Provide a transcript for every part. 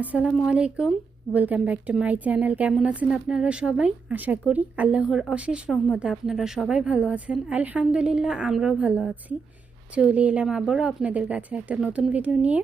আসসালামু আলাইকুম। Welcome back to my channel কেমন আছেন আপনারা সবাই? আশা করি আল্লাহর অশেষ রহমতে আপনারা সবাই ভালো আছেন। আলহামদুলিল্লাহ, আমরাও ভালো আছি। চলে এলাম আবারও আপনাদের কাছে একটা নতুন ভিডিও নিয়ে।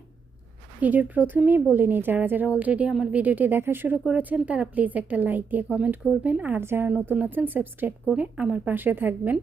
ভিডিওর প্রথমেই বলে নিই, যারা যারা অলরেডি আমার ভিডিওটি দেখা শুরু করেছেন, তারা প্লিজ একটা লাইক দিয়ে কমেন্ট করবেন। আর যারা নতুন আছেন সাবস্ক্রাইব করে আমার পাশে থাকবেন।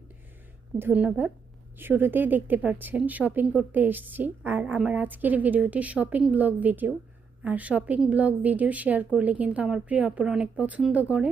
ধন্যবাদ। শুরুতেই দেখতে পাচ্ছেন শপিং করতে এসেছি। আর আমার আজকের ভিডিওটি শপিং ব্লগ ভিডিও আর শপিং ব্লগ ভিডিও শেয়ার করলে কিন্তু আমার প্রিয় অপর অনেক পছন্দ করে।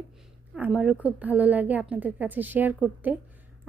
আমারও খুব ভালো লাগে আপনাদের কাছে শেয়ার করতে।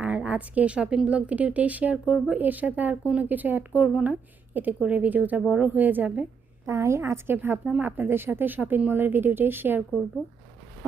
আর আজকে শপিং ব্লগ ভিডিওটাই শেয়ার করব, এর সাথে আর কোনো কিছু অ্যাড করব না। এতে করে ভিডিওটা বড় হয়ে যাবে। তাই আজকে ভাবলাম আপনাদের সাথে শপিং মলের ভিডিওটাই শেয়ার করব।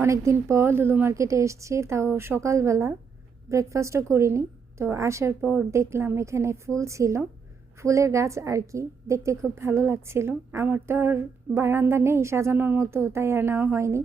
অনেক দিন পর লুলু মার্কেটে এসেছি, তাও সকালবেলা। ব্রেকফাস্টও করিনি, তো আসার পর দেখলাম এখানে ফুল ছিল। ফুলের গাছ আর কি। দেখতে খুব ভালো লাগছিল। আমার তো আর বারান্দা নেই সাজানোর মতো, তাই আর নেওয়া হয়নি।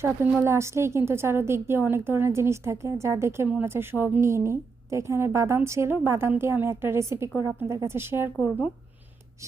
শপিং মলে আসলেই কিন্তু চারোদিক দিয়ে অনেক ধরনের জিনিস থাকে, যা দেখে মনে হচ্ছে সব নিয়ে নিই। তো এখানে বাদাম ছিল, বাদাম দিয়ে আমি একটা রেসিপি করে আপনাদের কাছে শেয়ার করব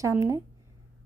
সামনে।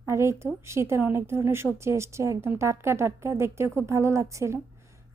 আর এই তো, শীতের অনেক ধরনের সবজি এসছে, একদম টাটকা টাটকা, দেখতেও খুব ভালো লাগছিল।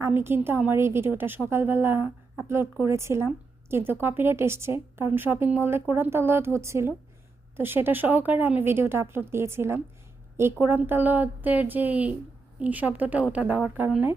আমি কিন্তু আমার এই ভিডিওটা সকালবেলা আপলোড করেছিলাম, কিন্তু কপিরাইট এসছে, কারণ শপিং মলে কোরআন তালাওয়াত হচ্ছিল। তো সেটা সহকারে আমি ভিডিওটা আপলোড দিয়েছিলাম। এই কোরআন তালাওয়াতের যে এই শব্দটা ওটা দেওয়ার কারণে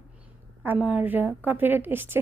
আমার কপিরাইট এসছে।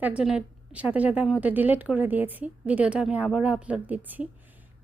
তার জন্য সাথে সাথে আমি ওটা ডিলিট করে দিয়েছি। ভিডিওটা আমি আবারও আপলোড দিচ্ছি।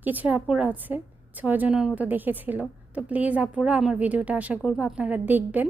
কিছু আপুরা আছে ছজনের মতো দেখেছিল। তো প্লিজ আপুরা আমার ভিডিওটা আশা করব আপনারা দেখবেন।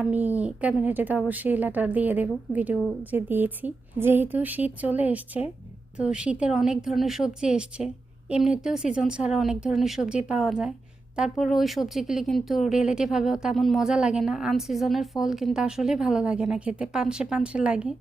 আমি কমিউনিটিতে অবশ্যই লেটার দিয়ে দেব ভিডিও যে দিয়েছি। যেহেতু শীত চলে এসছে, তো শীতের অনেক ধরনের সবজি এসছে। এমনিতেও সিজন ছাড়া অনেক ধরনের সবজি পাওয়া যায়। তারপর ওই সবজিগুলি কিন্তু রিলেটিভভাবেও তেমন মজা লাগে না। আনসিজনের ফল কিন্তু আসলে ভালো লাগে না খেতে, পানসে পানসে লাগে।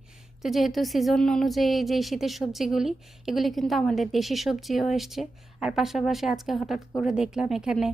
তো যেহেতু সিজন অনুযায়ী যে শীতের সবজিগুলি, এগুলি কিন্তু আমাদের দেশি সবজিও এসছে। আর পাশাপাশি আজকে হঠাৎ করে দেখলাম এখানে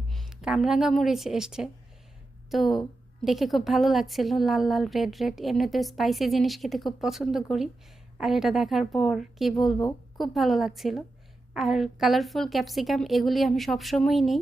কামরাঙ্গা মরিচ এসছে। তো দেখে খুব ভালো লাগছিল, লাল লাল রেড রেড এমনিতে স্পাইসি জিনিস খেতে খুব পছন্দ করি। আর এটা দেখার পর কি বলব, খুব ভালো লাগছিল। আর কালারফুল ক্যাপসিকাম এগুলি আমি সবসময়ই নেই।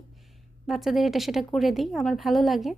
বাচ্চাদের এটা সেটা করে দিই, আমার ভালো লাগে।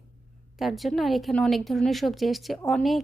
তার জন্য আর এখানে অনেক ধরনের সবজি এসছে। অনেক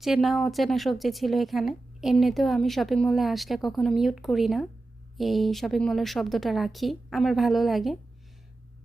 চেনা, অচেনা সবজি ছিল এখানে। এমনিতেও আমি শপিং মলে আসলে কখনো মিউট করি না। এই শপিং মলের শব্দটা রাখি, আমার ভালো লাগে।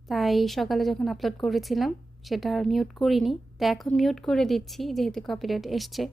তাই সকালে যখন আপলোড করেছিলাম, সেটা আর মিউট করিনি। তো এখন মিউট করে দিচ্ছি, যেহেতু কপিরাইট এসছে।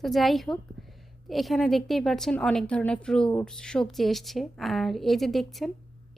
তো যাই হোক এখানে দেখতেই পাচ্ছেন অনেক ধরনের ফ্রুটস সবজি এসছে। আর এই যে দেখছেন,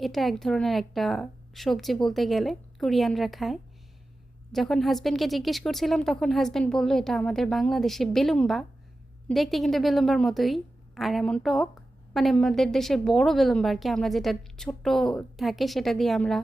এটা এক ধরনের একটা সবজি বলতে গেলে কোরিয়ানরা খায়। যখন হাজব্যান্ডকে জিজ্ঞেস করছিলাম, তখন হাজব্যান্ড বলল, এটা আমাদের বাংলাদেশে বেলুম্বা। দেখতে কিন্তু বেলুম্বার মতোই। আর এমন টক মানে আমাদের দেশের বড় বেলুম্বা আর কি, আমরা যেটা ছোট্ট থাকে সেটা দিয়ে আমরা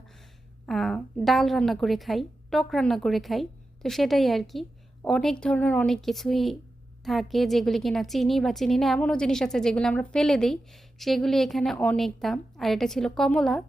ডাল রান্না করে খাই, টক রান্না করে খাই। তো সেটাই আর কি। অনেক ধরনের অনেক কিছুই থাকে যেগুলি কিনা চিনি বা চিনি না এমনও জিনিস আছে যেগুলো আমরা ফেলে দিই, সেগুলি এখানে অনেক দাম। আর এটা ছিল কমলা।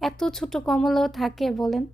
এত ছোট কমলাও থাকে বলেন।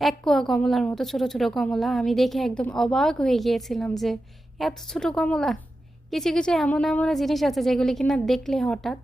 এক কোয়া কমলার মতো ছোট ছোট কমলা। আমি দেখে একদম অবাক হয়ে গিয়েছিলাম যে এত ছোট কমলা। কিছু কিছু এমন এমন জিনিস আছে যেগুলি কিনা দেখলে হঠাৎ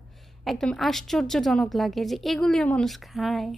একদম আশ্চর্যজনক লাগে যে এগুলিও মানুষ খায়।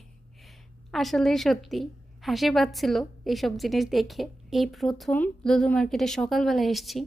আসলে সত্যি, হাসি পাচ্ছিল এইসব জিনিস দেখে। এই প্রথম লুলু মার্কেটে সকালবেলা এসছি।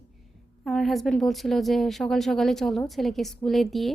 আমার হাজব্যান্ড বলছিল যে, সকাল সকালে চলো ছেলেকে স্কুলে দিয়ে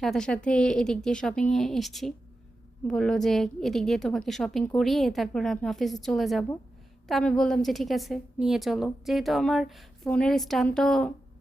সাথে সাথে এদিক দিয়ে শপিংয়ে এসছি। বলল যে, এদিক দিয়ে তোমাকে শপিং করিয়ে তারপর আমি অফিসে চলে যাব। তা আমি বললাম যে, ঠিক আছে, নিয়ে চলো। যেহেতু আমার ফোনের স্ট্যান্ডটাও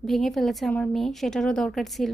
ভেঙে ফেলেছে আমার মেয়ে, সেটারও দরকার ছিল।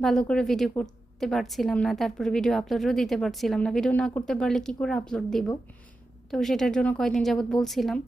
ভালো করে ভিডিও করতে পারছিলাম না, তারপরে ভিডিও আপলোডও দিতে পারছিলাম না। ভিডিও না করতে পারলে কি করে আপলোড দিব? তো সেটার জন্য কয়দিন যাবৎ বলছিলাম।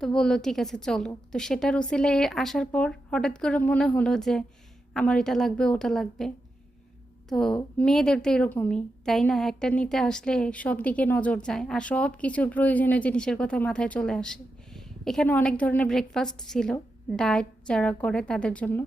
তো বলল, ঠিক আছে, চলো। তো সেটার উসিলে আসার পর হঠাৎ করে মনে হলো যে, আমার এটা লাগবে, ওটা লাগবে। তো মেয়েদের তো এরকমই, তাই না? একটা নিতে আসলে সব দিকে নজর যায় আর সব কিছুর প্রয়োজনীয় জিনিসের কথা মাথায় চলে আসে। এখানে অনেক ধরনের ব্রেকফাস্ট ছিল ডায়েট যারা করে তাদের জন্য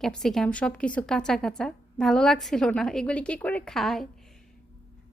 ক্যাপসিকাম সব কিছু কাঁচা কাঁচা, ভালো লাগছিল না। এগুলি কী করে খায়?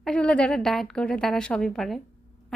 আসলে যারা ডায়েট করে তারা সবই পারে।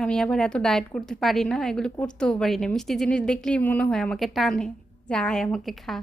আমি আবার এত ডায়েট করতে পারি না, এগুলো করতেও পারি না। মিষ্টি জিনিস দেখলেই মনে হয় আমাকে টানে যে, আয়, আমাকে খা।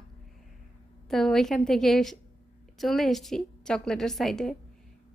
তো ওইখান থেকে চলে এসেছি চকলেটের সাইডে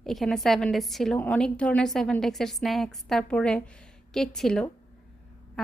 এখানে সেভেন ডেক্স ছিল। অনেক ধরনের সেভেন ডেক্সের স্ন্যাক্স তারপরে কেক ছিল।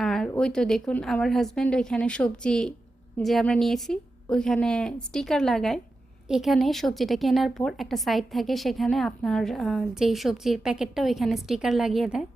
আর ওই তো দেখুন, আমার হাজব্যান্ড ওইখানে সবজি যে আমরা নিয়েছি, ওইখানে স্টিকার লাগায়। এখানে সবজিটা কেনার পর একটা সাইড থাকে, সেখানে আপনার যেই সবজির প্যাকেটটা ওইখানে স্টিকার লাগিয়ে দেয়।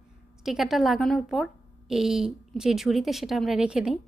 স্টিকারটা লাগানোর পর এই যে ঝুড়িতে সেটা আমরা রেখে দিই।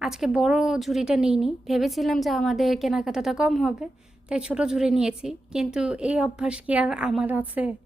আজকে বড় ঝুড়িটা নিইনি। ভেবেছিলাম যে আমাদের কেনাকাটাটা কম হবে, তাই ছোট ঝুড়ি নিয়েছি। কিন্তু এই অভ্যাস কি আর আমার আছে?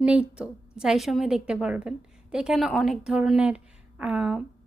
নেই তো, যাই সময় দেখতে পারবেন। তো এখানে অনেক ধরনের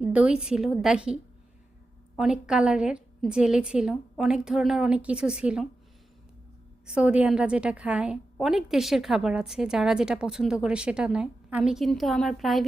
দই ছিল, দাহি, অনেক কালারের, জেলি ছিল, অনেক ধরনের অনেক কিছু ছিল। সৌদি সৌদিয়ানরা যেটা খায়, অনেক দেশের খাবার আছে, যারা যেটা পছন্দ করে সেটা নেয়। আমি কিন্তু আমার প্রায়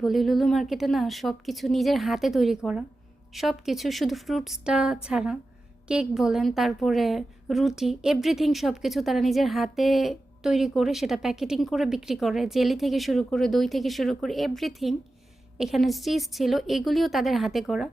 বলি লুলু মার্কেটে না সব কিছু নিজের হাতে তৈরি করা। সব কিছু শুধু ফ্রুটসটা ছাড়া। কেক বলেন, তারপরে রুটি এভরিথিং সব কিছু তারা নিজের হাতে তৈরি করে, সেটা প্যাকেটিং করে বিক্রি করে। জেলি থেকে শুরু করে, দই থেকে শুরু করে এভরিথিং এখানে চিজ ছিল, এগুলিও তাদের হাতে করা।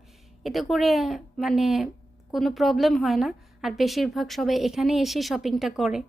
এতে করে মানে কোনো প্রবলেম হয় না। আর বেশিরভাগ সবাই এখানে এসে শপিংটা করে।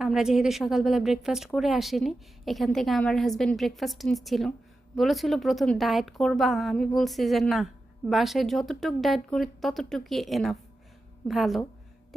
আমরা যেহেতু সকালবেলা ব্রেকফাস্ট করে আসিনি, এখান থেকে আমার হাজব্যান্ড ব্রেকফাস্ট ছিল বলেছিল, প্রথম ডায়েট করবা? আমি বলছি যে, না, বাসায় যতটুক ডায়েট করি, ততটুকুই এনাফ ভালো।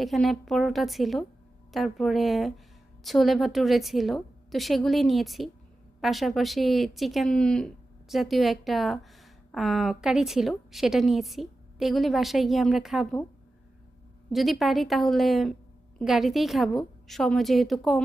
এখানে পরোটা ছিল, তারপরে ছোলে ভাটুরে ছিল, তো সেগুলি নিয়েছি। পাশাপাশি চিকেন জাতীয় একটা কারি ছিল, সেটা নিয়েছি। তো এগুলি বাসায় গিয়ে আমরা খাব। যদি পারি তাহলে গাড়িতেই খাব। সময় যেহেতু কম,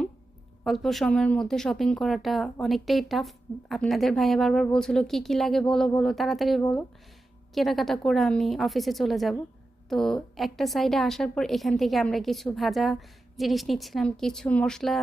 অল্প সময়ের মধ্যে শপিং করাটা অনেকটাই টাফ আপনাদের ভাইয়া বারবার বলছিল, কি কি লাগে বলো বলো, তাড়াতাড়ি বলো। কেনাকাটা করে আমি অফিসে চলে যাব। তো একটা সাইডে আসার পর এখান থেকে আমরা কিছু ভাজা জিনিস নিচ্ছিলাম, কিছু মশলা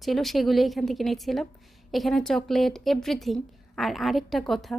ছিল, সেগুলি এখান থেকে নিচ্ছিলাম। এখানে চকলেট এভরিথিং আর আরেকটা কথা,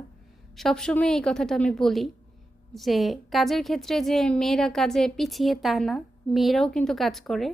সবসময় এই কথাটা আমি বলি যে, কাজের ক্ষেত্রে যে মেয়েরা কাজে পিছিয়ে তা না, মেয়েরাও কিন্তু কাজ করে।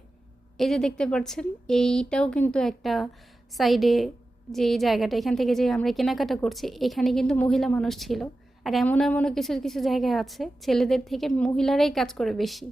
এই যে দেখতে পাচ্ছেন, এইটাও কিন্তু একটা সাইডে যে জায়গাটা, এখান থেকে যে আমরা কেনাকাটা করছি, এখানে কিন্তু মহিলা মানুষ ছিল। আর এমন এমনও কিছু কিছু জায়গায় আছে, ছেলেদের থেকে মহিলারাই কাজ করে বেশি।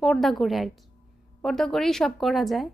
পর্দা করে আর কি। পর্দা করেই সব করা যায়।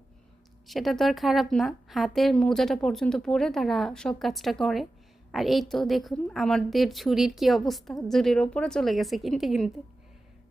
সেটা তো আর খারাপ না। হাতের মোজাটা পর্যন্ত পরে তারা সব কাজটা করে। আর এই তো দেখুন, আমাদের ঝুড়ির কি অবস্থা। ঝুড়ির ওপরে চলে গেছে কিনতে কিনতে।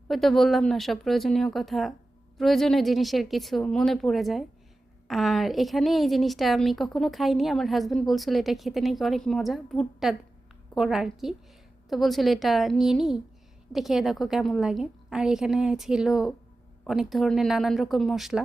ওই তো বললাম না, সব প্রয়োজনীয় কথা। প্রয়োজনীয় জিনিসের কিছু মনে পড়ে যায়। আর এখানে এই জিনিসটা আমি কখনো খাইনি। আমার হাজব্যান্ড বলছিল, এটা খেতে নাকি অনেক মজা, ভুট্টা করা আর কি তো বলছিল, এটা নিয়ে নিই এটা খেয়ে দেখো কেমন লাগে। আর এখানে ছিল অনেক ধরনের নানান রকম মশলা,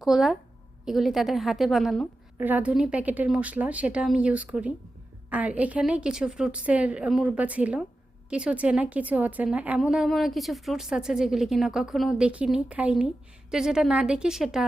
খোলা, এগুলি তাদের হাতে বানানো, রাঁধুনি প্যাকেটের মশলা, সেটা আমি ইউজ করি। আর এখানে কিছু ফ্রুটসের মুরব্বা ছিল কিছু চেনা কিছু অচেনা এমন এমন কিছু ফ্রুটস আছে যেগুলি কিনা কখনো দেখিনি, খাইনি। তো যেটা না দেখি সেটা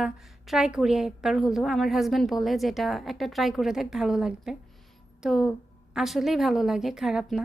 ট্রাই করি একবার হলো আমার হাজব্যান্ড বলে যেটা একটা ট্রাই করে দেখ, ভালো লাগবে। তো আসলেই ভালো লাগে, খারাপ না।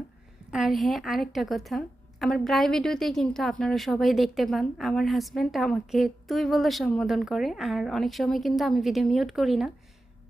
আর হ্যাঁ আরেকটা কথা, আমার প্রায় ভিডিওতেই কিন্তু আপনারা সবাই দেখতে পান। আমার হাজব্যান্ড আমাকে তুই বলে সম্বোধন করে। আর অনেক সময় কিন্তু আমি ভিডিও মিউট করি না।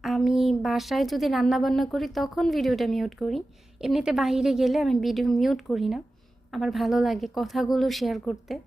আমি বাসায় যদি রান্না বান্না করি, তখন ভিডিওটা মিউট করি। এমনিতে বাইরে গেলে আমি ভিডিও মিউট করি না। আমার ভালো লাগে কথাগুলো শেয়ার করতে।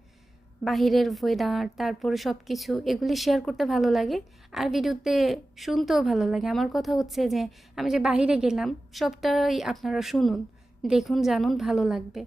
বাহিরের ওয়েদার তারপরে সব কিছু এগুলি শেয়ার করতে ভালো লাগে। আর ভিডিওতে শুনতেও ভালো লাগে। আমার কথা হচ্ছে যে, আমি যে বাইরে গেলাম, সবটাই আপনারা শুনুন, দেখুন, জানুন, ভালো লাগবে।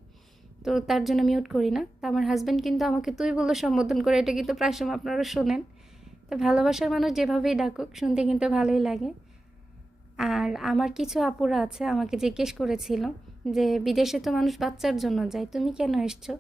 তো তার জন্য মিউট করি না। তো আমার হাজব্যান্ড কিন্তু আমাকে তুই বলে সম্বোধন করে, এটা কিন্তু প্রায় সময় আপনারা শোনেন। তো ভালোবাসার মানুষ যেভাবেই ডাকুক, শুনতে কিন্তু ভালোই লাগে। আর আমার কিছু আপুরা আছে, আমাকে জিজ্ঞেস করেছিল যে, বিদেশে তো মানুষ বাচ্চার জন্য যায়, তুমি কেন এসছো?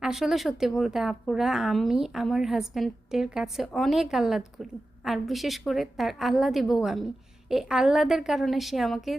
আসলে সত্যি বলতে আপুরা, আমি আমার হাজব্যান্ডের কাছে অনেক আহ্লাদ করি। আর বিশেষ করে তার আহ্লাদি বউ আমি। এই আহ্লাদের কারণে সে আমাকে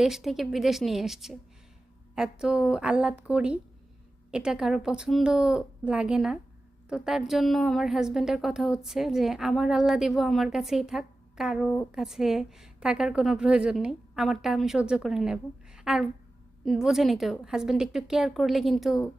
দেশ থেকে বিদেশ নিয়ে এসছে। এত আহ্লাদ করি, এটা কারও পছন্দ লাগে না। তো তার জন্য আমার হাজব্যান্ডের কথা হচ্ছে যে, আমার আল্লাহ দিব, আমার কাছেই থাক। কারও কাছে থাকার কোনো প্রয়োজন নেই। আমারটা আমি সহ্য করে নেব। আর বোঝেনি তো হাজব্যান্ড একটু কেয়ার করলে কিন্তু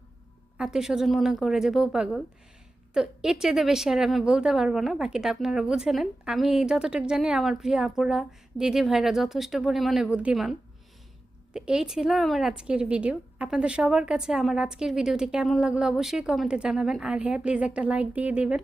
আত্মীয় স্বজন মনে করে যে, বউ পাগল। তো এর চেয়ে বেশি আর আমি বলতে পারব না, বাকিটা আপনারা বুঝে নেন। আমি যতটুকু জানি, আমার প্রিয় আপুরা, দিদি ভাইরা যথেষ্ট পরিমাণে বুদ্ধিমান। তো এই ছিল আমার আজকের ভিডিও আপনাদের সবার কাছে আমার আজকের ভিডিওটি কেমন লাগল অবশ্যই কমেন্টে জানাবেন। আর হ্যাঁ প্লিজ একটা লাইক দিয়ে দেবেন।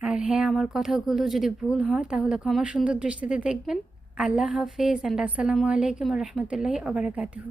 আর হ্যাঁ আমার কথাগুলো যদি ভুল হয়, তাহলে ক্ষমা সুন্দর দৃষ্টিতে দেখবেন। আল্লাহ হাফিজ অ্যান্ড আসসালামু আলাইকুম রহমতুল্লাহি আবরাকাতুহু